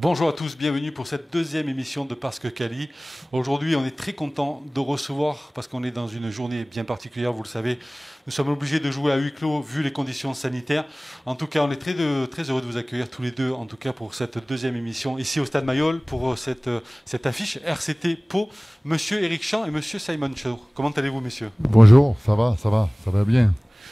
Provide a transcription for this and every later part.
Bonjour à tous, bienvenue pour cette deuxième émission de Parce que Cali. Aujourd'hui, on est très content de recevoir, parce qu'on est dans une journée bien particulière, vous le savez, nous sommes obligés de jouer à huis clos vu les conditions sanitaires. En tout cas, on est très, très heureux de vous accueillir tous les deux, en tout cas pour cette deuxième émission ici au Stade Mayol, pour cette, cette affiche RCT Pau. Monsieur Eric Champ et Monsieur Simon Shaw. Comment allez-vous, messieurs? Bonjour, ça va, ça va, ça va bien.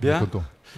Bien.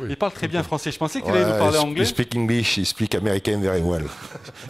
Il parle très bien français. Je pensais qu'il allait nous parler anglais. Il speak English, il speak American very well.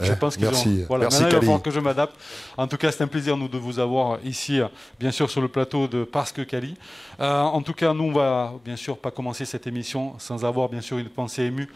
je pense qu'ils Merci. Ont... Voilà, Merci, maintenant, il que je m'adapte. En tout cas, c'est un plaisir nous de vous avoir ici, bien sûr, sur le plateau de Parce que Cali. Euh, en tout cas, nous, on va bien sûr pas commencer cette émission sans avoir bien sûr une pensée émue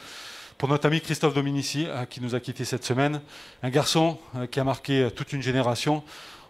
pour notre ami Christophe Dominici, euh, qui nous a quittés cette semaine. Un garçon euh, qui a marqué toute une génération.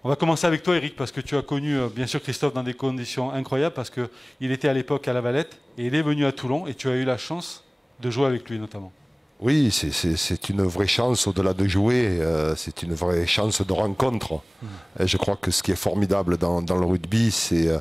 On va commencer avec toi, Eric, parce que tu as connu, euh, bien sûr, Christophe dans des conditions incroyables, parce qu'il était à l'époque à La Valette, et il est venu à Toulon, et tu as eu la chance de jouer avec lui, notamment. Oui, c'est une vraie chance, au-delà de jouer, euh, c'est une vraie chance de rencontre. Mmh. Et je crois que ce qui est formidable dans, le rugby, c'est euh,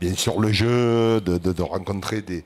bien sûr le jeu, de, rencontrer des,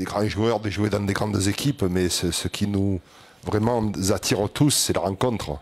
grands joueurs, de jouer dans des grandes équipes, mais ce qui nous vraiment attire tous, c'est la rencontre.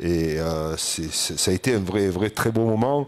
Et euh, ça a été un vrai, vrai très beau moment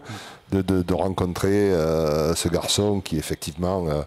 de, rencontrer euh, ce garçon qui effectivement euh,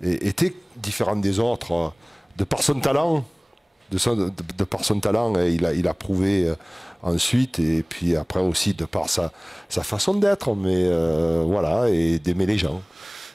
était différent des autres de par son talent. De, par son talent, il a, il a prouvé ensuite, et puis après aussi de par sa, sa façon d'être, mais voilà, et d'aimer les gens.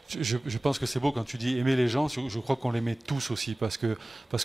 Je, pense que c'est beau quand tu dis aimer les gens. Je, crois qu'on l'aimait tous aussi parce que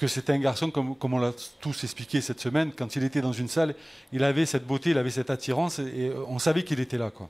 c'était un garçon comme, comme on l'a tous expliqué cette semaine. Quand il était dans une salle, il avait cette beauté, il avait cette attirance et on savait qu'il était là, quoi.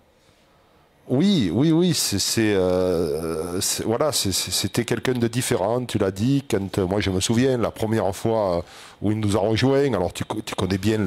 Oui, oui, oui, c'est euh, voilà, c'était quelqu'un de différent. Tu l'as dit. Quand moi je me souviens la première fois où il nous a rejoints. Alors tu, connais bien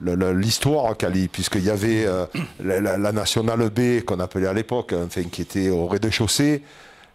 l'histoire, Cali, puisqu'il y avait euh, la, la, nationale B qu'on appelait à l'époque, enfin qui était au rez-de-chaussée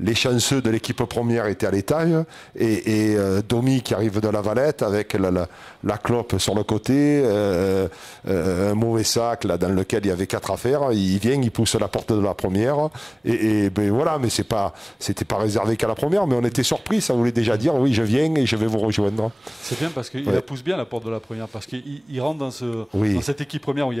les chanceux de l'équipe première étaient à l'étage et, euh, Domi qui arrive de la Valette avec la, clope sur le côté, euh, euh, un mauvais sac là, dans lequel il y avait quatre affaires. Il vient, il pousse la porte de la première et, ben voilà, mais c'est pas, c'était pas réservé qu'à la première, mais on était surpris. Ça voulait déjà dire oui, je viens et je vais vous rejoindre. C'est bien parce qu'il pousse bien la porte de la première parce qu'il rentre dans, ce, cette équipe première où il y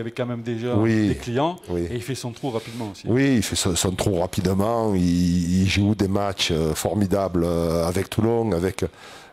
avait quand même déjà des clients et il fait son trou rapidement aussi. Oui, il fait son, trou rapidement. il joue des matchs euh, formidables euh, avec Toulon, avec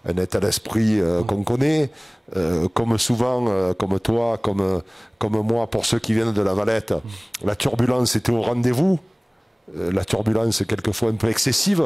un état d'esprit euh, qu'on connaît. comme souvent, comme toi, comme, comme moi, pour ceux qui viennent de la Valette, la turbulence était au rendez-vous. La turbulence quelquefois un peu excessive.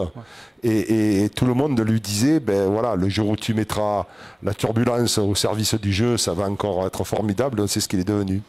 Et, tout le monde lui disait, ben voilà, le jour où tu mettras la turbulence au service du jeu, ça va encore être formidable. C'est ce qu'il est devenu.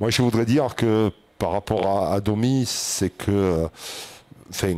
Moi, je voudrais dire que par rapport à, à Domi, c'est que, enfin,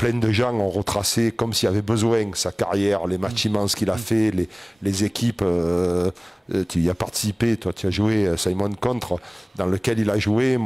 plein de gens ont retracé comme s'il y avait besoin sa carrière, les matchs immenses qu'il a fait, les, équipes. Euh, euh, tu y as participé, toi tu as joué euh, Simon Contre, dans lequel il a joué.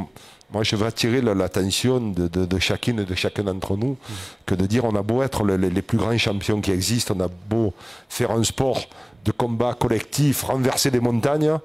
Moi, je veux attirer l'attention de, chacune et de chacun d'entre nous, que de dire on a beau être les plus grands champions qui existent, on a beau faire un sport de combat collectif, renverser des montagnes,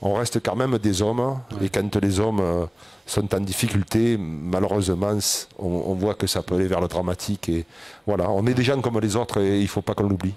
on reste quand même des hommes. Et quand les hommes sont en difficulté, malheureusement, on, voit que ça peut aller vers le dramatique. Et voilà, on est des gens comme les autres et il ne faut pas qu'on l'oublie.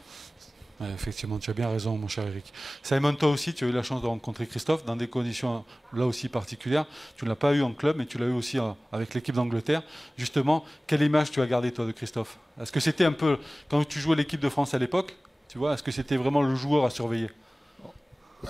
effectivement, tu as bien raison, mon cher Eric. Simon, toi aussi, tu as eu la chance de rencontrer Christophe dans des conditions là aussi particulières. Tu ne l'as pas eu en club, mais tu l'as eu aussi euh, avec l'équipe d'Angleterre. Justement, quelle image tu as gardée, toi, de Christophe? Est-ce que c'était un peu, quand tu jouais l'équipe de France à l'époque, tu vois, est-ce que c'était vraiment le joueur à surveiller?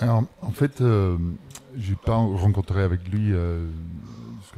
En fait, euh, je n'ai pas rencontré avec lui. Euh,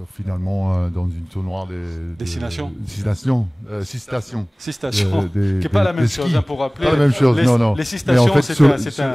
finalement, euh, dans une tournoi des. Destination Six stations. Euh, six stations. Six stations. qui n'est pas la même chose, hein, pour rappeler. Pas la même chose, les, non, non. Les six stations, c'est un.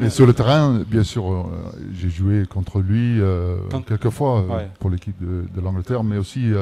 mais sur le terrain, bien sûr, euh, j'ai joué contre lui quelques fois pour l'équipe de, l'Angleterre, mais aussi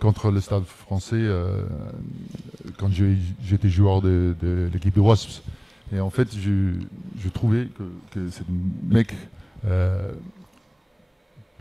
contre le stade français quand j'étais joueur de, l'équipe de Wasps. Et en fait, je, trouvais que, que c'est un mec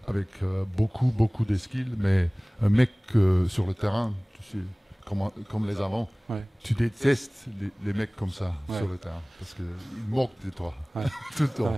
avec euh, beaucoup, beaucoup de skills, mais un mec euh, sur le terrain, tu sais, comme, comme les avant, tu détestes les, mecs comme ça sur le terrain, parce qu'il moque de toi tout le temps,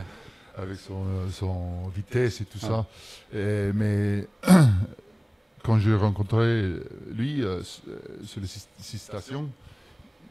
avec son, euh, son, vitesse et tout ça. Et, mais quand j'ai rencontré lui sur les six, stations,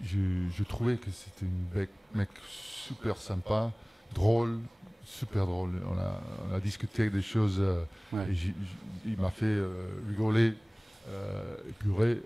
je, je, trouvais que c'était un mec, mec super sympa, drôle, super drôle. On a, discuté des choses. il m'a fait rigoler, pleurer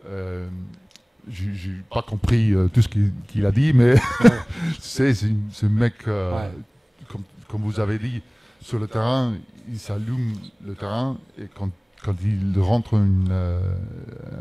j'ai pas compris tout ce qu'il a dit, mais c'est ce mec, comme, comme, vous avez dit, sur le terrain, il s'allume le terrain et quand, quand il rentre une,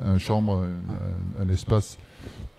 une chambre, un, espace,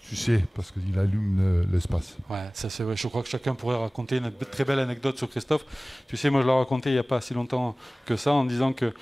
tu sais, parce qu'il allume l'espace. Ouais, ça c'est vrai. Je crois que chacun pourrait raconter une très belle anecdote sur Christophe. Tu sais, moi je l'ai raconté il n'y a pas si longtemps que ça en disant que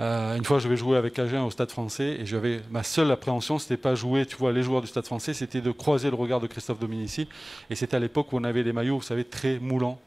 euh, une fois, je vais jouer avec Agen au Stade français et j'avais ma seule appréhension, c'était pas jouer, tu vois, les joueurs du Stade français, c'était de croiser le regard de Christophe Dominici. Et c'était à l'époque où on avait des maillots, vous savez, très moulants.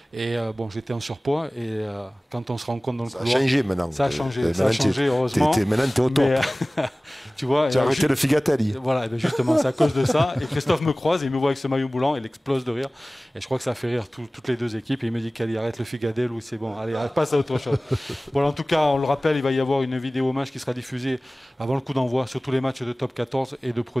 Et euh, bon, j'étais en surpoids. Et euh, quand on se rencontre dans le ça couloir. Ça a changé maintenant. Ça a changé, ça a changé heureusement. maintenant, tu es au top. tu vois, tu as arrêté le Figatelli. Voilà, ben justement, c'est à cause de ça. Et Christophe me croise, et il me voit avec ce maillot moulant, il explose de rire. Et je crois que ça fait rire toutes les deux équipes. Et il me dit qu'allez, arrête le Figadel ou c'est bon, allez, passe à autre chose. bon, en tout cas, on le rappelle, il va y avoir une vidéo match qui sera diffusée avant le coup d'envoi sur tous les matchs de top 14 et de Pro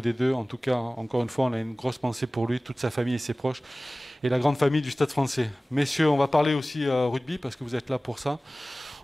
D2. En tout cas, encore une fois, on a une grosse pensée pour lui, toute sa famille et ses proches et la grande famille du Stade français. Messieurs, on va parler aussi euh, rugby parce que vous êtes là pour ça.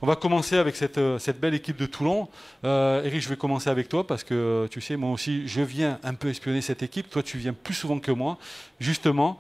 On va commencer avec cette, euh, belle équipe de Toulon. Euh, Eric, je vais commencer avec toi parce que tu sais, moi aussi, je viens un peu espionner cette équipe. Toi, tu viens plus souvent que moi. Justement,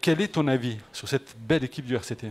quel est ton avis sur cette belle équipe du RCT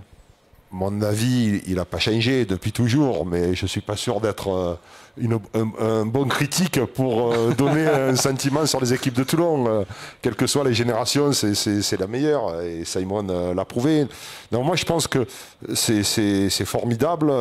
mon avis, il n'a pas changé depuis toujours, mais je ne suis pas sûr d'être euh, un, bon critique pour euh, donner un sentiment sur les équipes de Toulon. Euh, quelles que soient les générations, c'est la meilleure, et Simon l'a prouvé. Donc moi, je pense que c'est formidable.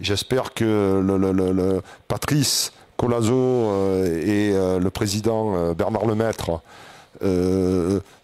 J'espère que le, Patrice Colazo et le président Bernard Lemaître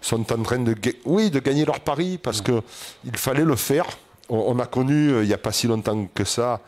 sont en train de, oui, de gagner leur pari, parce qu'il fallait le faire on, a connu, euh, il n'y a pas si longtemps que ça,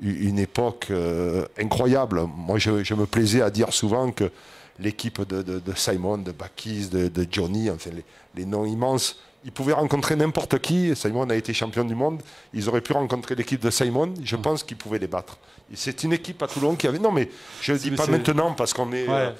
une époque euh, incroyable. Moi, je, me plaisais à dire souvent que l'équipe de, Simon, de Bakis, de, Johnny, enfin les, noms immenses, ils pouvaient rencontrer n'importe qui. Simon a été champion du monde. Ils auraient pu rencontrer l'équipe de Simon. Je pense qu'ils pouvaient les battre. C'est une équipe à Toulon qui avait. Non, mais je ne dis pas maintenant parce qu'on est. Euh,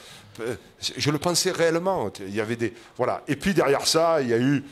je le pensais réellement. Il y avait des. Voilà. Et puis derrière ça, il y a eu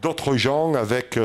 d'autres gens avec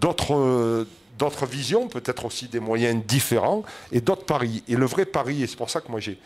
d'autres d'autres visions, peut-être aussi des moyens différents et d'autres paris. Et le vrai pari, et c'est pour ça que moi j'ai,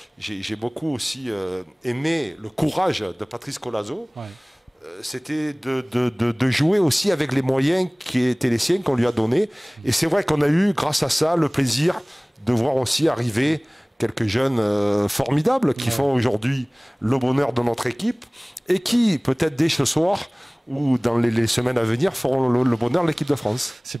j'ai, beaucoup aussi euh, aimé le courage de Patrice Colazo, euh, c'était de, de, de, jouer aussi avec les moyens qui étaient les siens qu'on lui a donnés. Et c'est vrai qu'on a eu, grâce à ça, le plaisir de voir aussi arriver quelques jeunes euh, formidables qui font aujourd'hui le bonheur de notre équipe et qui, peut-être dès ce soir, ou dans les, semaines à venir feront le, bonheur de l'équipe de France. C'est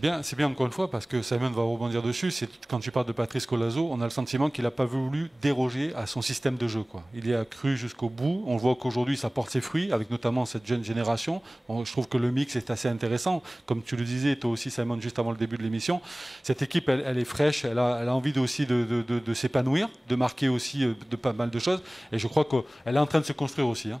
bien, bien encore une fois parce que Simon va rebondir dessus. Quand tu parles de Patrice Colazo, on a le sentiment qu'il n'a pas voulu déroger à son système de jeu. Il y a cru jusqu'au bout. On voit qu'aujourd'hui ça porte ses fruits avec notamment cette jeune génération. je trouve que le mix est assez intéressant. Comme tu le disais, toi aussi Simon juste avant le début de l'émission, cette équipe elle, est fraîche, elle a, envie aussi de, de, s'épanouir, de marquer aussi euh, de pas mal de choses. Et je crois qu'elle est en train de se construire aussi. Hein.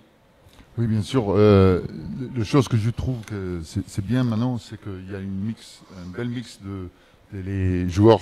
Oui, bien sûr. Euh, la chose que je trouve que c'est bien maintenant, c'est qu'il y a une mix, un bel mix de, les joueurs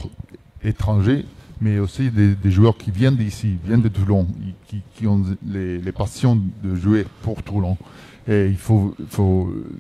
étrangers, mais aussi des, joueurs qui viennent d'ici, viennent de Toulon, qui, ont les, passions de jouer pour Toulon. Et il faut,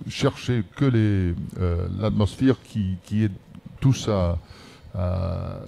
chercher que euh, l'atmosphère qui, qui est tous à, à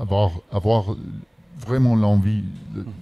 avoir, avoir vraiment l'envie.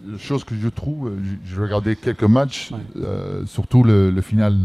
La chose que je trouve, euh, je, regardais quelques matchs, euh, surtout le, final,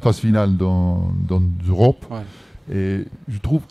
phase finale dans, dans l'Europe, et je trouve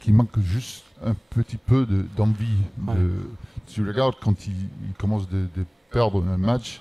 qu'il manque juste un petit peu d'envie. De, si tu regardes quand il, commence de, perdre un match,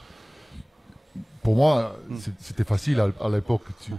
pour moi, mm. c'était facile à, l'époque. Tu,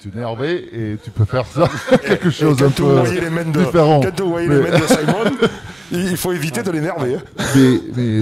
tu t'énervais et tu peux faire ça, quelque chose un peu différent. Quand tu voyais les mains de Simon, il faut éviter de l'énerver. Hein. Mais,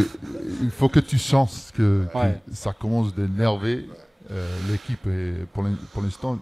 il faut que tu sens que, ça commence d'énerver euh, l'équipe. Et pour l'instant,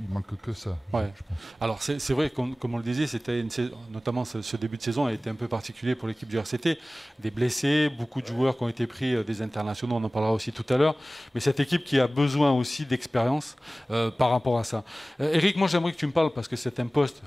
il manque que ça. Alors c'est vrai, comme, on le disait, c'était notamment ce, début de saison a été un peu particulier pour l'équipe du RCT. Des blessés, beaucoup de joueurs qui ont été pris, euh, des internationaux, on en parlera aussi tout à l'heure. Mais cette équipe qui a besoin aussi d'expérience euh, par rapport à ça. Eric, moi j'aimerais que tu me parles parce que c'est un poste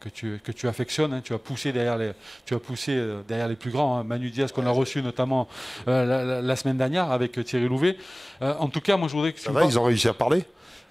que tu, que tu affectionnes. Hein. tu as poussé derrière les, tu as poussé euh, derrière les plus grands. Hein. Manu Diaz qu'on a reçu notamment euh, la, semaine dernière avec Thierry Louvet. Euh, en tout cas, moi je voudrais que Ça va, ils ont réussi à parler?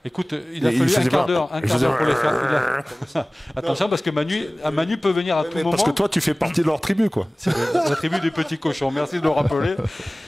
Écoute, il a fallu un quart d'heure pour les faire. Attention, parce que Manu, Manu peut venir à tout moment. Parce que toi, tu fais partie de leur tribu, quoi. C'est la tribu des petits cochons. Merci de le rappeler.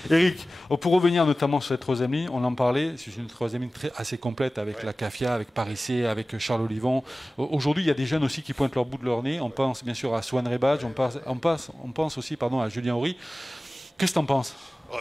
Eric, pour revenir notamment sur cette troisième ligne, on en parlait, c'est une troisième ligne très, assez complète avec la CAFIA, avec Paris avec Charles Olivon. Aujourd'hui, il y a des jeunes aussi qui pointent leur bout de leur nez. On pense bien sûr à Swan Rebadge, on pense aussi pardon, à Julien Horry. Qu'est-ce que tu en penses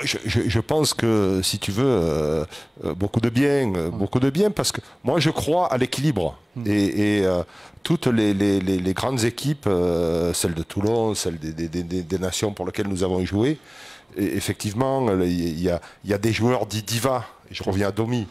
je, pense que, si tu veux, euh, euh, beaucoup de bien, euh, beaucoup de bien, parce que moi je crois à l'équilibre. Hmm. Et, toutes les, grandes équipes, celles de Toulon, celles des, nations pour lesquelles nous avons joué, effectivement, il y, a, des joueurs dits divas. Je reviens à Domi.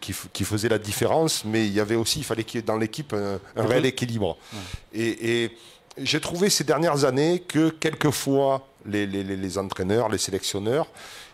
Qui, faisait la différence, mais il y avait aussi, il fallait qu'il y ait dans l'équipe un, réel équilibre. et j'ai trouvé ces dernières années que quelquefois les, entraîneurs, les sélectionneurs,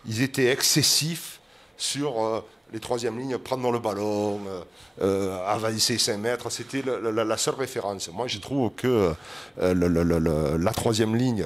ils étaient excessifs sur euh, les troisièmes lignes, prendre le ballon, euh, euh avancer 5 mètres. C'était la, seule référence. Moi, je trouve que euh, la troisième ligne,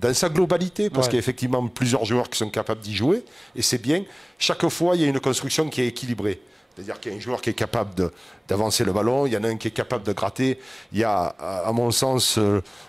dans sa globalité, parce qu'il y a effectivement plusieurs joueurs qui sont capables d'y jouer, et c'est bien, chaque fois, il y a une construction qui est équilibrée. C'est-à-dire qu'il y a un joueur qui est capable d'avancer le ballon, il y en a un qui est capable de gratter. Il y a, à mon sens,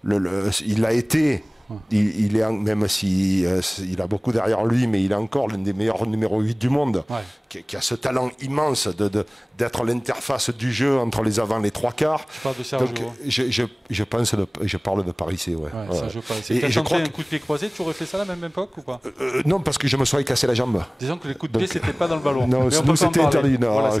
il a été il, est, même s'il euh, il a beaucoup derrière lui, mais il est encore l'un des meilleurs numéro 8 du monde, qui, a ce talent immense d'être l'interface du jeu entre les avant et les trois quarts. Je parle de Sergio. Donc, je, pense je parle de Paris, ouais. ouais, Et, je crois un coup de pied croisé, tu aurais fait ça à la même époque ou pas? Euh, euh, Non, parce que je me serais cassé la jambe. Disons que les coups de pied, c'était pas dans le ballon. Non, nous, c'était interdit. Non, il ne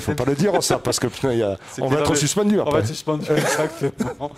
faut pas le dire, ça, parce que on va être suspendu après. On va être suspendu, exactement.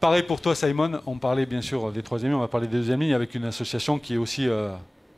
Pareil pour toi, Simon. On parlait bien sûr des troisième on va parler des deuxième lignes avec une association qui est aussi euh,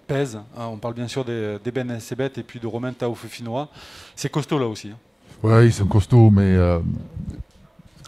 pèse. Hein. on parle bien sûr d'Eben Sebet et puis de Romain Taoufefinois. C'est costaud là aussi. Hein. Oui, ils sont costauds, mais euh,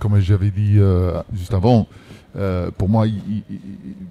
comme j'avais dit euh, juste avant, pour moi,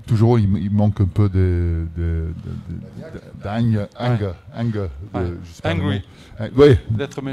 toujours il, manque un peu de,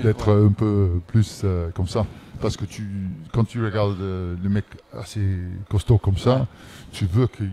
d'être un peu plus comme ça. Parce que tu, quand tu regardes euh, le mec assez costaud comme ça, tu veux qu'il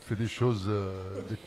fait des choses, euh,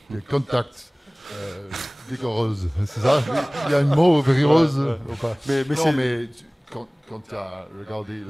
des, contacts. Euh, vigoreuses, c'est ça? Il y a un mot vigoureuse ou pas? Mais, non, mais quand, tu as regardé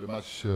le, match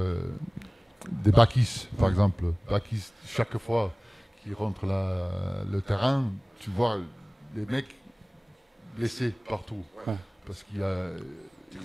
des Bakis, par exemple, Bakis, chaque fois qu'il rentre la, le terrain, tu vois les mecs blessés partout. Parce qu'il y a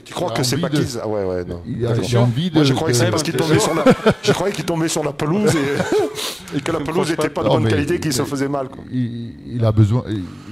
tu crois que c'est pas qu'ils ah ouais, ouais, non. Il a, envie de. je croyais que c'est parce qu'il tombait sur la. Je croyais qu'il tombait sur la pelouse et, et que la pelouse n'était pas de bonne qualité, qu'il se faisait mal. Quoi. Il, a besoin.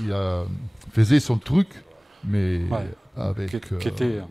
Il a faisait son truc, mais avec. Qui, qui, était,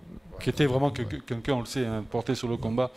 qui était vraiment que, quelqu'un, on le sait, hein, porté sur le combat.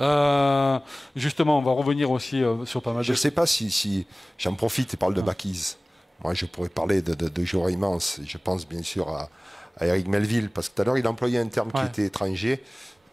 Euh, justement, on va revenir aussi euh, sur pas mal de. Je ne sais pas si, si j'en profite et parle de Bakis. Moi, je pourrais parler de, de, de joueurs immenses. Je pense bien sûr à à Eric Melville, parce que tout à l'heure, il employait un terme qui était étranger.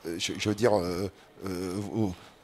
Euh, je, veux dire, euh,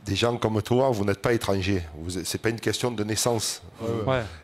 des gens comme toi, vous n'êtes pas étranger. Ce n'est pas une question de naissance.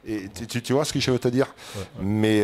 Et tu, vois ce que je veux te dire? Mais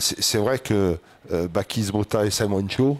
c'est vrai que Bakis Bota et Simon Cho,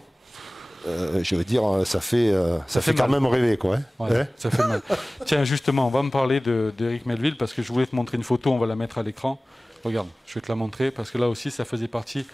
je veux dire, ça fait, ça, fait, quand même rêver. Quoi, hein ça fait mal. Tiens, justement, on va me parler d'Eric Melville parce que je voulais te montrer une photo, on va la mettre à l'écran. Regarde, je vais te la montrer parce que là aussi, ça faisait partie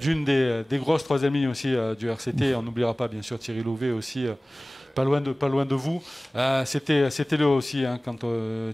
d'une des, grosses troisième lignes aussi euh, du RCT. On n'oubliera pas bien sûr Thierry Louvet aussi, euh, pas, loin de, pas loin de vous. Euh, c'était, c'était le aussi, hein, quand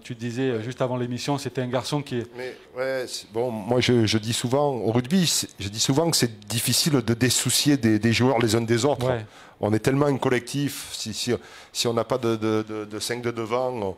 tu disais juste avant l'émission, c'était un garçon qui est... Mais ouais, bon, moi je, dis souvent, au rugby, je dis souvent que c'est difficile de dessoucier des, joueurs les uns des autres on est tellement un collectif, si, si, on n'a pas de, de, 5 de devant,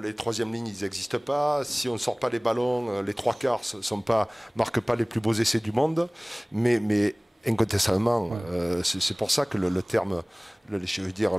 les troisièmes lignes, ils n'existent pas. Si on ne sort pas les ballons, euh, les trois quarts ne pas, marquent pas les plus beaux essais du monde. Mais, mais incontestablement, euh, c'est pour ça que le, terme, je veux dire,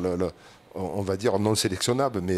on va dire non sélectionnable, mais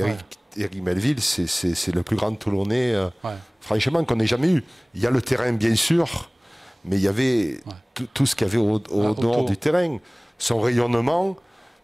Eric, Melville, c'est le plus grand Toulonnais, euh, franchement, qu'on n'ait jamais eu. Il y a le terrain, bien sûr, mais il y avait tout ce qu'il y avait au, au dehors du terrain. Son rayonnement,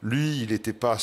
lui, il n'était pas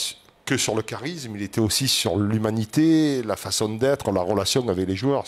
que sur le charisme, il était aussi sur l'humanité, la façon d'être, la relation avec les joueurs.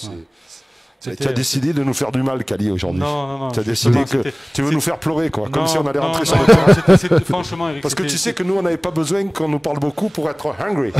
Tu as décidé de nous faire du mal, Kali, aujourd'hui. Non, non, non. Tu as décidé que tu veux nous faire pleurer, quoi. comme si on allait rentrer sur le terrain. Franchement, Eric, Parce que tu sais que nous, on n'avait pas besoin qu'on nous parle beaucoup pour être hungry.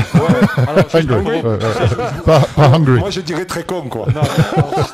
pas, hungry. Moi, je dirais très con, quoi.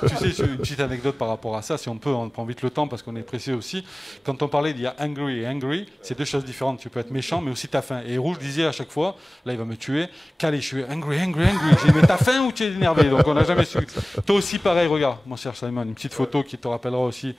tu sais, une petite anecdote par rapport à ça, si on peut, on prend vite le temps parce qu'on est précis aussi. Quand on parlait d'il y a hungry et angry, c'est deux choses différentes. Tu peux être méchant, mais aussi t'as faim. Et Rouge disait à chaque fois, là, il va me tuer, Kali, je suis angry, angry, angry. J'ai dit, mais t'as faim ou tu es énervé? Donc, on n'a jamais su. Toi aussi, pareil, regarde, mon cher Simon, une petite photo qui te rappellera aussi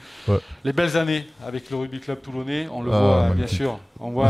les belles années avec le rugby club toulonnais. On le ah, voit, bien sûr.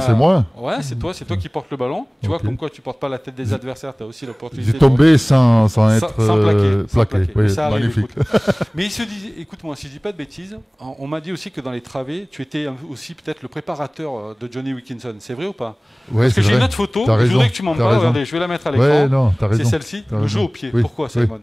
C'est moi Ouais, c'est toi, c'est toi qui portes le ballon. Tu vois, comme quoi tu portes pas la tête des adversaires, tu as aussi l'opportunité. J'ai tombé sans, sans, être euh, plaqué. magnifique. Mais il se dit, écoute-moi, si je dis pas de bêtises, on m'a dit aussi que dans les travées, tu étais aussi peut-être le préparateur euh, de Johnny Wilkinson. C'est vrai ou pas? Ouais, Parce que j'ai une autre photo, je voudrais que tu m'en parles. Regardez, je vais la mettre à l'écran. c'est celle-ci, le jeu au pied. Pourquoi, Simon?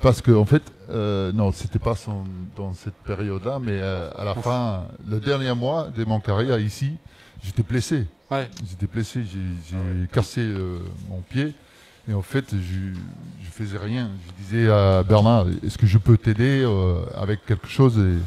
Parce qu'en en fait, euh, non, c'était pas dans cette période-là, mais euh, à la fin, le dernier mois de mon carrière ici, j'étais blessé. J'étais blessé, j'ai cassé euh, mon pied. Et en fait, je, je faisais rien. Je disais à Bernard, est-ce que je peux t'aider avec quelque chose? Et,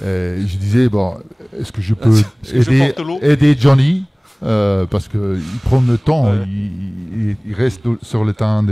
je disais, bon, est-ce que je peux aider, aider, Johnny? Euh, parce qu'il prend le temps, il, reste sur le temps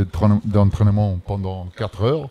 d'entraînement pendant 4 heures.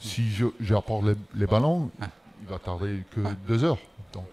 Si j'apporte les, les, ballons, il va tarder que 2 heures. Donc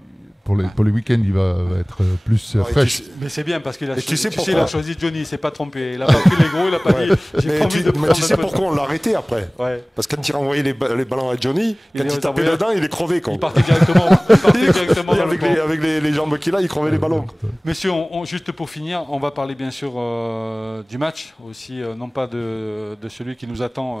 pour les, pour les week-ends, il va, être plus euh, fraîche. mais c'est bien parce qu'il a, tu sais il a choisi Johnny, il s'est pas trompé. Il a pas pris les gros, il a pas dit. Mais, tu, mais tu, sais pourquoi on l'a arrêté après? Parce que quand il renvoyait les, les ballons à Johnny, quand il, tapait dedans, il est crevé. Il partait directement. Il partait directement avec, les, avec les, jambes qu'il a, il crevait les ballons. Messieurs, juste pour finir, on va parler bien sûr euh, du match, aussi euh, non pas de, de, celui qui nous attend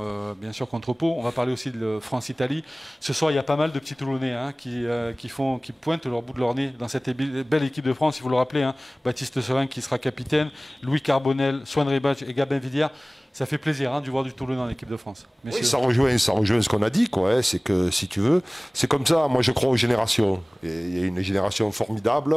bien sûr contre Pau. On va parler aussi de France-Italie. Ce soir, il y a pas mal de petits Toulonnais hein, qui, qui, font, qui pointent leur bout de leur nez dans cette belle équipe de France. Il faut le rappeler, hein. Baptiste Serin qui sera capitaine, Louis Carbonel, Swan Ribach et Gabin Vidière ça fait plaisir hein, de voir du Toulon dans l'équipe de France. Oui, ça rejoint, ça rejoint ce qu'on a dit. Hein. c'est que si tu veux, c'est comme ça. Moi, je crois aux générations. il y a une génération formidable.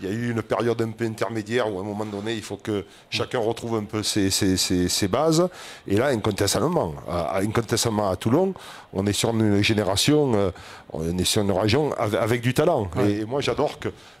Il y a eu une période un peu intermédiaire où, à un moment donné, il faut que chacun retrouve un peu ses, ses, bases. Et là, incontestablement, à, incontestablement à Toulon, on est sur une génération, euh, on est sur une région avec, du talent. Et, moi, j'adore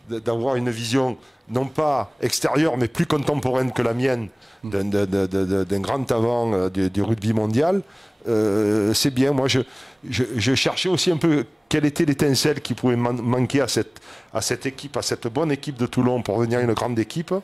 d'avoir une vision non pas extérieure, mais plus contemporaine que la mienne d'un grand avant euh, du, rugby mondial, euh, c'est bien. Moi, je, cherchais aussi un peu quelle était l'étincelle qui pouvait manquer à cette, à cette équipe, à cette bonne équipe de Toulon pour devenir une grande équipe.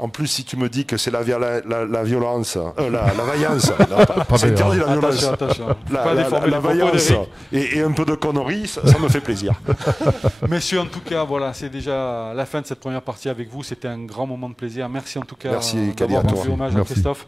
En plus, si tu me dis que c'est la, la, violence, euh, la, vaillance, c'est interdit la violence, la, vaillance et, un peu de conneries, ça, me fait plaisir. Messieurs, en tout cas, voilà, c'est déjà la fin de cette première partie avec vous. C'était un grand moment de plaisir. Merci en tout cas Merci, d'avoir rendu hommage à Christophe.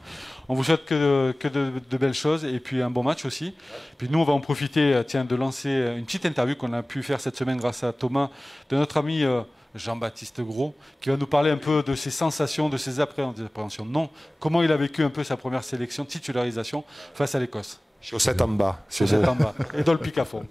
On vous souhaite que, de, belles choses et puis un bon match aussi. Puis nous, on va en profiter euh, tiens, de lancer une petite interview qu'on a pu faire cette semaine grâce à Thomas, de notre ami. Euh, Jean-Baptiste Gros, qui va nous parler un peu de ses sensations, de ses appréhensions. Non, comment il a vécu un peu sa première sélection, titularisation face à l'Écosse. Chaussette en bas. Chaussette en bas. Et dans le pic à fond.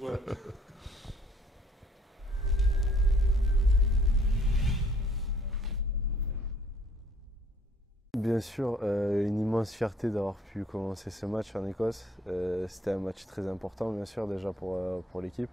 Bien sûr, euh, une immense fierté d'avoir pu commencer ce match en Écosse. Euh, c'était un match très important, bien sûr, déjà pour, euh, pour l'équipe.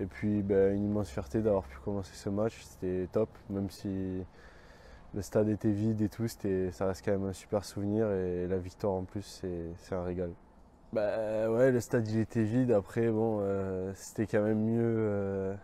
Et puis ben, une immense fierté d'avoir pu commencer ce match, c'était top, même si le stade était vide et tout, ça reste quand même un super souvenir. Et la victoire en plus c'est un régal. Bah ouais, le stade il était vide, après bon, euh, c'était quand même mieux euh,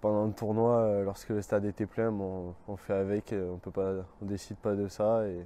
pendant le tournoi, euh, lorsque le stade était plein, on fait avec, on peut pas, on décide pas de ça. Et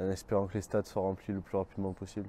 en espérant que les stades soient remplis le plus rapidement possible.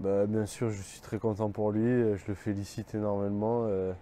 Bah, bien sûr, je suis très content pour lui, je le félicite énormément. Euh,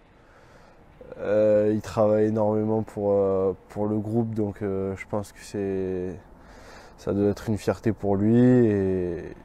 euh, il travaille énormément pour, euh, pour le groupe, donc je pense que c'est, ça doit être une fierté pour lui et,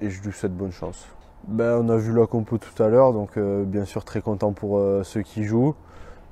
je lui souhaite bonne chance. Ben, on a vu la compo tout à l'heure, donc bien sûr très content pour ceux qui jouent,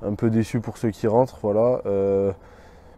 un peu déçu pour ceux qui rentrent. Voilà.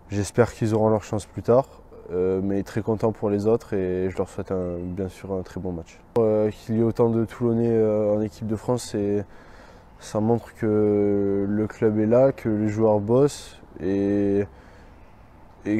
J'espère qu'ils auront leur chance plus tard. Euh, mais très content pour les autres et je leur souhaite bien sûr un très bon match. Euh, qu'il y ait autant de Toulonnais euh, en équipe de France, ça montre que le club est là, que les joueurs bossent et,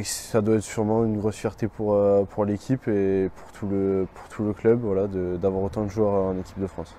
ça doit être sûrement une grosse fierté pour, pour l'équipe et pour tout le, pour tout le club voilà, d'avoir autant de joueurs en équipe de France.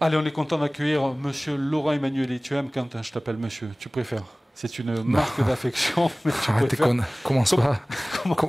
Allez, on est content d'accueillir Monsieur Laurent Emmanuel et tu aimes quand hein, je t'appelle Monsieur, tu préfères? C'est une marque d'affection. commence pas.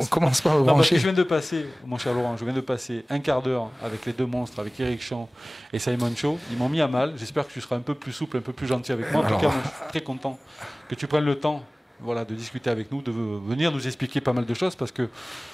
commence, pas à je viens de passer, mon cher Laurent, je viens de passer un quart d'heure avec les deux monstres, avec Eric Champ et Simon Cho. Ils m'ont mis à mal. J'espère que tu seras un peu plus souple, un peu plus gentil avec moi. En tout cas, je suis très content que tu prennes le temps voilà, de discuter avec nous, de venir nous expliquer pas mal de choses parce que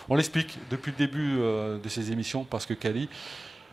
on l'explique depuis le début euh, de ces émissions parce que Kali,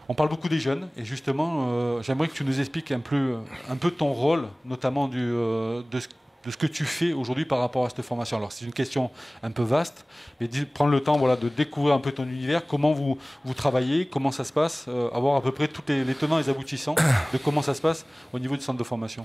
on parle beaucoup des jeunes et justement, euh, j'aimerais que tu nous expliques un peu, un peu ton rôle, notamment du, euh, de ce de ce que tu fais aujourd'hui par rapport à cette formation. Alors c'est une question un peu vaste, mais prendre le temps voilà, de découvrir un peu ton univers, comment vous, vous travaillez, comment ça se passe, euh, avoir à peu près tous les, tenants et les aboutissants de comment ça se passe au niveau du centre de formation.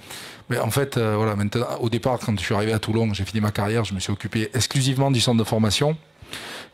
Mais en fait, euh, voilà, maintenant, au départ, quand je suis arrivé à Toulon, j'ai fini ma carrière, je me suis occupé exclusivement du centre de formation.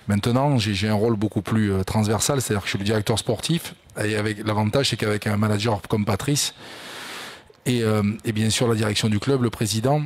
Maintenant, j'ai un rôle beaucoup plus euh, transversal, c'est-à-dire que je suis le directeur sportif, et avec l'avantage, c'est qu'avec un manager comme Patrice, et, bien sûr la direction du club, le président,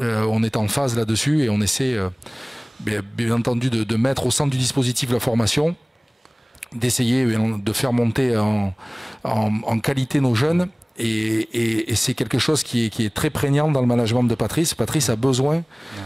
euh, on est en phase là-dessus et on essaie, euh, bien, entendu, de, mettre au centre du dispositif la formation, d'essayer de faire monter en, qualité nos jeunes. Et, c'est quelque chose qui est, très prégnant dans le management de Patrice. Patrice a besoin,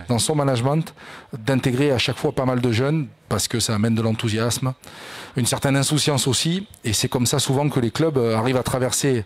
dans son management, d'intégrer à chaque fois pas mal de jeunes parce que ça amène de l'enthousiasme, une certaine insouciance aussi. Et c'est comme ça souvent que les clubs euh, arrivent à traverser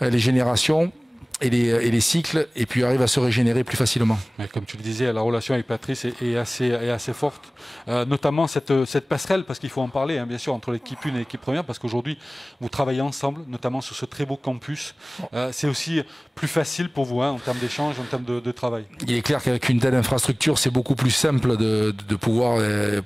les générations et les, cycles, et puis arrive à se régénérer plus facilement. comme tu le disais, la relation avec Patrice est, assez, assez forte, euh, notamment cette, cette, passerelle, parce qu'il faut en parler, hein, bien sûr, entre l'équipe 1 et l'équipe première, parce qu'aujourd'hui, vous travaillez ensemble, notamment sur ce très beau campus. Euh, c'est aussi plus facile pour vous hein, en termes d'échange, en termes de, travail. Il est clair qu'avec une telle infrastructure, c'est beaucoup plus simple de, de pouvoir euh,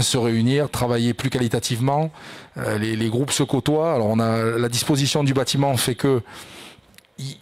se réunir, travailler plus qualitativement. les, les, groupes se côtoient. Alors on a la disposition du bâtiment fait que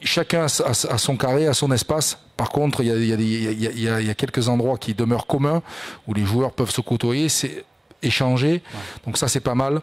chacun a, son carré, a son espace. Par contre, il y, a, quelques endroits qui demeurent communs où les joueurs peuvent se côtoyer, c'est échanger. Donc ça, c'est pas mal.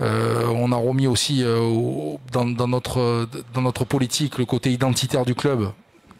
Euh, on a remis aussi euh, dans, notre, dans notre politique le côté identitaire du club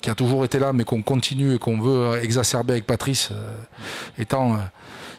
qui a toujours été là, mais qu'on continue et qu'on veut exacerber avec Patrice, euh, étant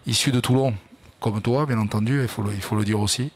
issu de Toulon, comme toi, bien entendu, il faut il faut le dire aussi.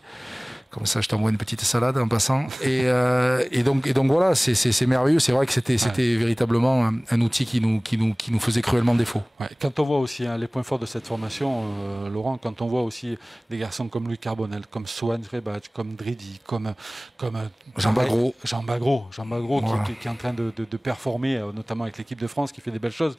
Comme ça, je t'envoie une petite salade en passant. Et, euh, donc, et donc voilà, c'est merveilleux. C'est vrai que c'était véritablement un, outil qui nous, qui, nous, qui nous faisait cruellement défaut. Quand on voit aussi hein, les points forts de cette formation, euh, Laurent, quand on voit aussi des garçons comme Louis Carbonel, comme Swan Rebach, comme Dridi, comme, comme euh, Jean Bagro, Jean Bagro, Jean Bagro qui, est en train de, de performer, notamment avec l'équipe de France, qui fait des belles choses.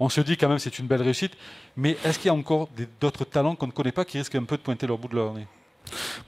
On se dit quand même c'est une belle réussite. Mais est-ce qu'il y a encore d'autres talents qu'on ne connaît pas qui risquent un peu de pointer leur bout de leur nez?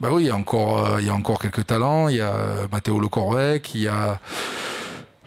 Bah oui, il y a encore, euh, il y a encore quelques talents. Il y a euh, Matteo Le Corvec, il y a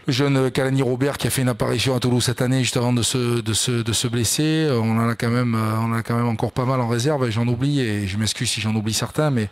le jeune Calani Robert qui a fait une apparition à Toulouse cette année juste avant de se, de se, de se blesser. On en a quand même, euh, on a quand même encore pas mal en réserve. J'en oublie et je m'excuse si j'en oublie certains, mais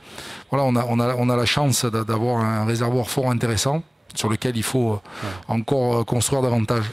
voilà, on a, on a, on a la chance d'avoir un réservoir fort intéressant sur lequel il faut euh, encore euh, construire davantage.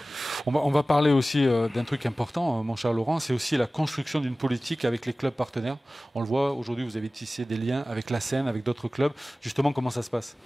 On va, parler aussi euh, d'un truc important, mon cher Laurent, c'est aussi la construction d'une politique avec les clubs partenaires. On le voit, aujourd'hui, vous avez tissé des liens avec la Seine, avec d'autres clubs. Justement, comment ça se passe?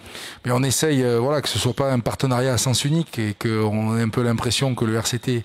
Mais On essaye voilà, que ce ne soit pas un partenariat à sens unique et qu'on ait un peu l'impression que le RCT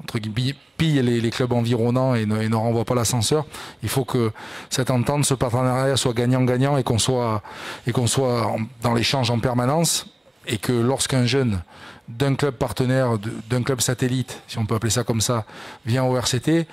entre guillemets, pille les, clubs environnants et ne, renvoie pas l'ascenseur. Il faut que cette entente, ce partenariat soit gagnant-gagnant et qu'on soit, et qu'on soit dans l'échange en permanence et que lorsqu'un jeune d'un club partenaire, d'un club satellite, si on peut appeler ça comme ça, vient au RCT,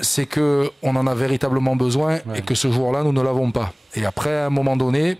c'est qu'on en a véritablement besoin et que ce jour-là, nous ne l'avons pas. Et après, à un moment donné,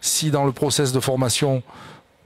si dans le process de formation,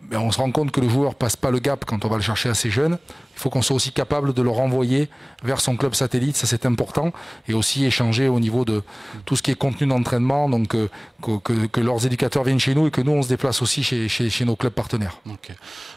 ben, on se rend compte que le joueur passe pas le gap quand on va le chercher assez jeune, il faut qu'on soit aussi capable de le renvoyer vers son club satellite, ça c'est important, et aussi échanger au niveau de tout ce qui est contenu d'entraînement, donc euh, que, leurs éducateurs viennent chez nous et que nous on se déplace aussi chez, chez, nos clubs partenaires.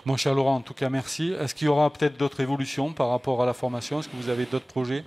Mon cher Laurent, en tout cas merci. Est-ce qu'il y aura peut-être d'autres évolutions par rapport à la formation? Est-ce que vous avez d'autres projets?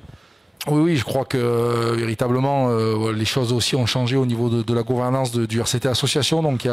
Oui, oui, je crois que euh, véritablement euh, les choses aussi ont changé au niveau de, la gouvernance du RCT Association. Donc il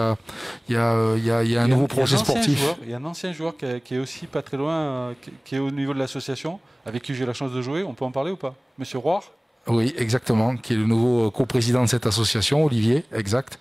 y a, un nouveau projet sportif. il y a un ancien joueur qui, est aussi pas très loin, euh, qui, est au niveau de l'association, avec qui j'ai la chance de jouer. On peut en parler ou pas? Monsieur Roire oui, exactement, qui est le nouveau coprésident de cette association, Olivier, exact.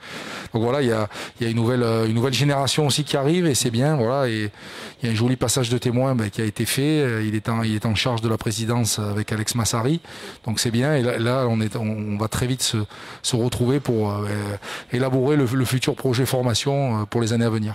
Donc voilà, il y a, une, nouvelle, euh, une nouvelle génération aussi qui arrive et c'est bien. Voilà, et il y a un joli passage de témoin ben, qui a été fait. Euh, il est, en, il est en charge de la présidence avec Alex Massari, donc c'est bien. Et là, on, est, on, va très vite se, retrouver pour euh, élaborer le, futur projet formation pour les années à venir.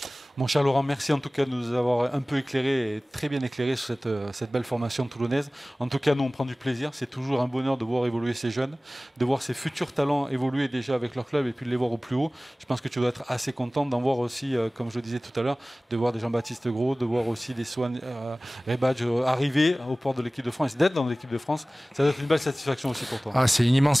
Mon cher Laurent, merci en tout cas de nous avoir un peu éclairé et très bien éclairé sur cette, euh, cette, belle formation toulonnaise. En tout cas, nous, on prend du plaisir. C'est toujours un bonheur de voir évoluer ces jeunes, de voir ces futurs talents évoluer déjà avec leur club et puis de les voir au plus haut. Je pense que tu dois être assez content d'en voir aussi, euh, comme je le disais tout à l'heure, de voir des Jean-Baptiste Gros, de voir aussi des Swan euh, Rebadge arriver au port de l'équipe de France, d'être dans l'équipe de France. Ça doit être une belle satisfaction aussi pour toi. Ah, c'est une immense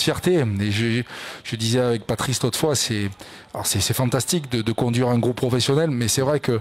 fierté. Je, disais avec Patrice l'autre fois, c'est fantastique de, de conduire un groupe professionnel, mais c'est vrai que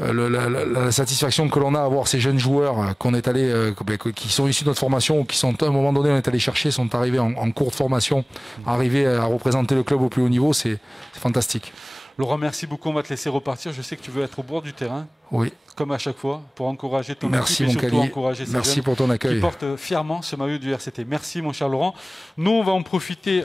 euh, la, satisfaction que l'on a à voir ces jeunes joueurs euh, qu'on est allé, euh, ben, qui sont issus de notre formation ou qui sont à un moment donné on est allé chercher, sont arrivés en, cours de formation, arrivés à représenter le club au plus haut niveau, c'est fantastique. Laurent, merci beaucoup. On va te laisser repartir. Je sais que tu veux être au bord du terrain. Oui. Comme à chaque fois, pour encourager ton merci, équipe et surtout encourager ces Merci pour ton accueil. Qui portent fièrement ce maillot du RCT. Merci, mon cher Laurent. Nous, on va en profiter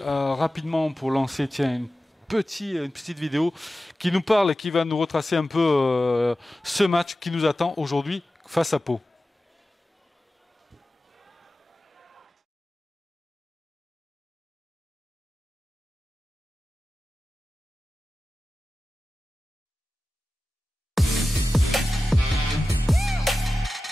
rapidement pour lancer tiens, une une petite vidéo qui nous parle et qui va nous retracer un peu euh, ce match qui nous attend aujourd'hui face à Pau.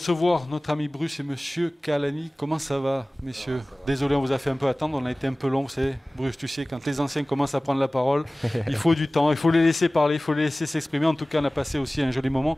Recevoir notre ami Bruce et Monsieur Kalani. Comment ça va, messieurs Désolé, on vous a fait un peu attendre, on a été un peu long, c'est Bruce, tu sais, quand les anciens commencent à prendre la parole, il faut du temps, il faut les laisser parler, il faut les laisser s'exprimer. En tout cas, on a passé aussi un joli moment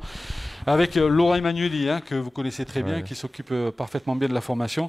avec euh, Laura Emmanueli, hein, que vous connaissez très bien, qui s'occupe euh, parfaitement bien de la formation.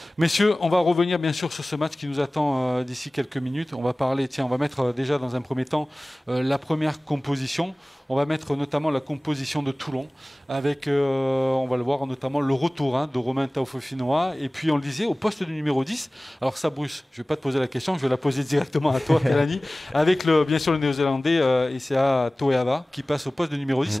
Messieurs, on va revenir bien sûr sur ce match qui nous attend euh, d'ici quelques minutes. On va parler, tiens, on va mettre euh, déjà dans un premier temps euh, la première composition. On va mettre notamment la composition de Toulon, avec, on va le voir, notamment le retour hein, de Romain Taufofinois. Et puis on le disait, au poste du numéro 10. Alors ça, Bruce, je ne vais pas te poser la question, je vais la poser directement à toi, Kalani, avec le, bien sûr le néo-zélandais Isea Toeava qui passe au poste de numéro 10.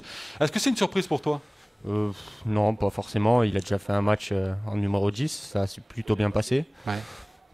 Mm. Est-ce que c'est une surprise pour toi? Euh, non, pas forcément. Il a déjà fait un match euh, en numéro 10. Ça s'est plutôt bien passé.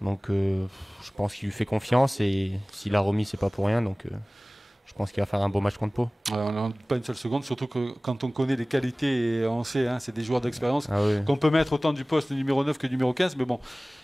Donc euh, je pense qu'il lui fait confiance et s'il a remis, c'est pas pour rien. Donc je pense qu'il va faire un beau match contre Pau. on pas une seule seconde, surtout que quand on connaît les qualités et on sait, hein, c'est des joueurs d'expérience ah qu'on peut mettre autant du poste numéro 9 que numéro 15. Mais bon,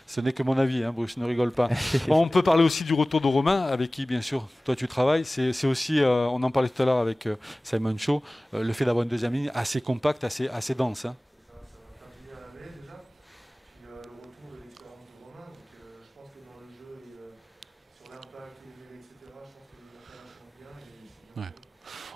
ce n'est que mon avis, hein, Bruce, ne rigole pas. on peut parler aussi du retour de Romain, avec qui, bien sûr, toi tu travailles. C'est aussi, euh, on en parlait tout à l'heure avec euh, Simon Shaw, euh, le fait d'avoir une deuxième ligne assez compacte, assez, assez dense. Hein.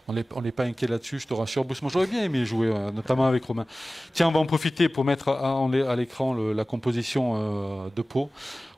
On n'est pas inquiet là-dessus, je te rassure. J'aurais bien aimé jouer, euh, notamment avec Romain. Tiens, on va en profiter pour mettre à, l'écran la composition euh, de Pau.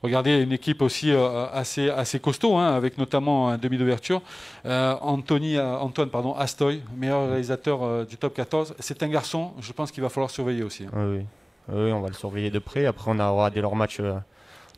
Regardez, une équipe aussi euh, assez, costaud, hein, avec notamment un demi d'ouverture. Anthony, Antoine pardon, Astoy, meilleur réalisateur du top 14. C'est un garçon, je pense qu'il va falloir surveiller aussi. Hein. Oui, oui. on va le surveiller de près. Après, on a regardé leur on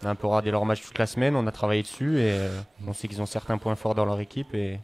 a un peu regardé leur match toute la semaine, on a travaillé dessus et on sait qu'ils ont certains points forts dans leur équipe et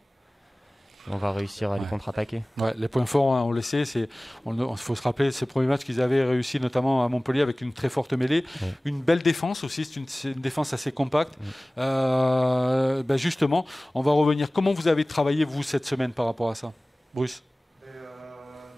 on va réussir à les contre-attaquer. Ouais, les points forts, hein, on le sait, c'est, il faut se rappeler ces premiers matchs qu'ils avaient réussi, notamment à Montpellier, avec une très forte mêlée. Une belle défense aussi, c'est une, défense assez compacte. Euh, ben justement, on va revenir. Comment vous avez travaillé, vous, cette semaine par rapport à ça Bruce? Ben, euh,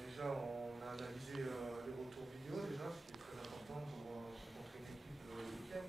Déjà, on a analysé euh, les retours vidéo, déjà, ce qui est très important pour rencontrer une équipe le week-end.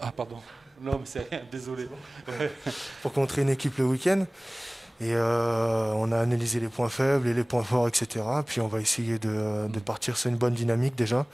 Ah, pardon. Non, mais c'est rien, désolé. pour contrer une équipe le week-end. Et euh, on a analysé les points faibles et les points forts, etc. Puis on va essayer de, partir sur une bonne dynamique déjà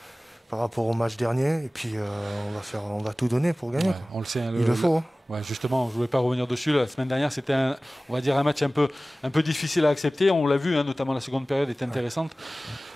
par rapport au match dernier. Et puis euh, on, va faire, on va tout donner pour gagner. on le sait. Hein, Il le, faut. Hein. Ouais, justement, je ne voulais pas revenir dessus. La semaine dernière, c'était un, on va dire un match un peu, un peu difficile à accepter. On l'a vu, hein, notamment la seconde période est intéressante.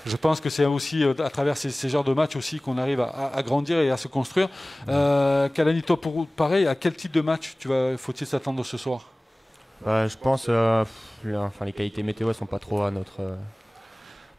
Je pense que c'est aussi euh, à travers ces, genres de matchs aussi qu'on arrive à, grandir et à se construire. Euh, Kalani, toi, pour, pareil, à quel type de match faut-il s'attendre ce soir? Bah, je pense, euh, enfin, les qualités météo sont pas trop à notre, euh,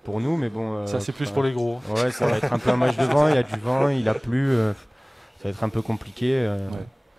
pour nous, mais bon. Euh, ça c'est plus pour les gros. Ouais, ça va être un peu un match de vent. Il y a du vent, il a plu. ça va être un peu compliqué.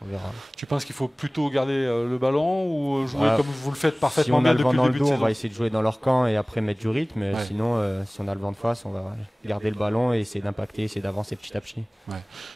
On verra. Tu penses qu'il faut plutôt garder euh, le ballon ou jouer comme vous le faites parfaitement si bien depuis le début de On va essayer de jouer dans leur camp et après mettre du rythme. Sinon, euh, si on a le vent de face, on va garder le ballon et essayer d'impacter, essayer d'avancer petit à petit.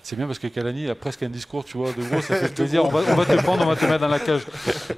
C'est bien parce que Kalani a presque un discours, tu vois, de gros, ça fait plaisir. On va, te prendre, on va te mettre dans la cage.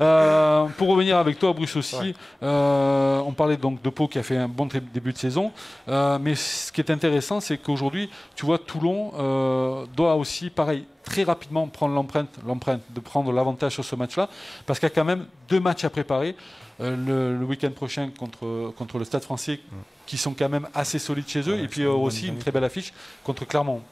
Euh, pour revenir avec toi, Bruce aussi, on parlait donc de Pau qui a fait un bon début de saison. mais ce qui est intéressant, c'est qu'aujourd'hui, tu vois, Toulon doit aussi, pareil, très rapidement prendre l'empreinte, l'empreinte de prendre l'avantage sur ce match-là, parce qu'il y a quand même deux matchs à préparer. Euh, le, week-end prochain contre, contre le Stade français, qui sont quand même assez solides chez eux, et puis euh, aussi une très belle affiche contre Clermont.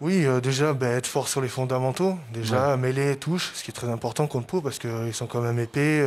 Oui, euh, déjà ben, être fort sur les fondamentaux, déjà mêler touche, ce qui est très important contre Pau parce qu'ils sont quand même épais.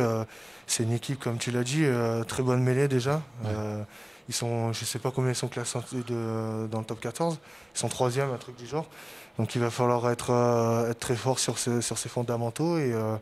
c'est une équipe, comme tu l'as dit, très bonne mêlée déjà. Ils sont, je ne sais pas combien ils sont classés dans le top 14, ils sont troisième, un truc du genre. Donc il va falloir être, euh, être très fort sur, sur ses fondamentaux et, euh,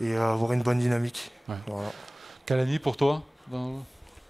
et avoir une bonne dynamique. Kalani pour toi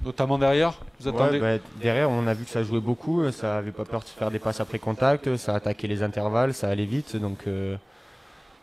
Notamment derrière vous bah, Derrière, on a vu que ça jouait beaucoup. Ça n'avait pas peur de faire des passes après contact. Ça attaquait les intervalles. Ça allait vite. Donc, euh,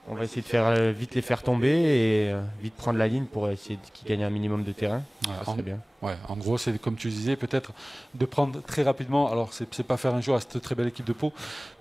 on va essayer de faire euh, vite les faire tomber et euh, vite prendre la ligne pour essayer qu'ils gagnent un minimum de terrain. en, bien. Ouais, en gros, c'est comme tu disais, peut-être de prendre très rapidement. Alors, c'est pas faire un jour à cette très belle équipe de Pau,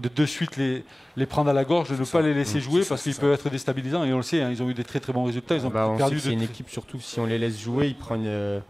de de suite les, les prendre à la gorge, de ne pas les laisser mmh. jouer parce qu'ils peuvent être déstabilisants. Et on le sait, hein, ils ont eu des très très bons résultats. Ils ont bah, perdu. C'est une équipe surtout si on les laisse jouer, ils prennent. Euh,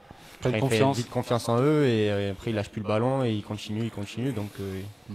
confiance. vite confiance en eux et, après ils lâchent plus le ballon et ils continuent, ils continuent. Donc mmh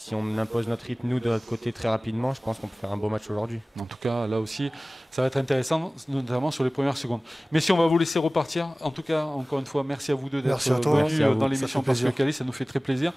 si on impose notre rythme, nous, de notre côté, très rapidement, je pense qu'on peut faire un beau match aujourd'hui. En tout cas, là aussi, ça va être intéressant, notamment sur les premières secondes. Mais si on va vous laisser repartir, en tout cas, encore une fois, merci à vous deux d'être venus dans l'émission Parce que Cali, ça nous fait très plaisir.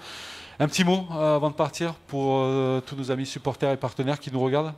Un petit mot euh, avant de partir pour euh, tous nos amis supporters et partenaires qui nous regardent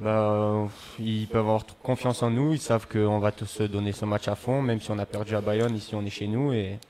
bah, ils peuvent avoir confiance en nous, ils savent qu'on va se donner ce match à fond, même si on a perdu à Bayonne, ici on est chez nous et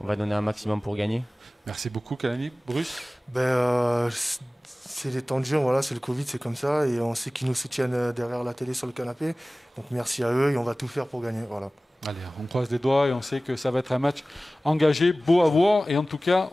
on va donner un maximum pour gagner. Merci beaucoup, Kalani. Bruce ben, euh, C'est les temps de voilà, c'est le Covid, c'est comme ça. Et on sait qu'ils nous soutiennent euh, derrière la télé sur le canapé. Donc merci à eux et on va tout faire pour gagner. Voilà. Allez, on croise les doigts et on sait que ça va être un match engagé, beau à voir. Et en tout cas,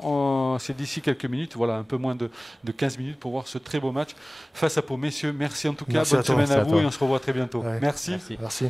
c'est d'ici quelques minutes, voilà, un peu moins de, 15 minutes pour voir ce très beau match face à Pau. Messieurs, merci en tout cas. Bonne semaine à, vous et on se revoit très bientôt. merci. merci.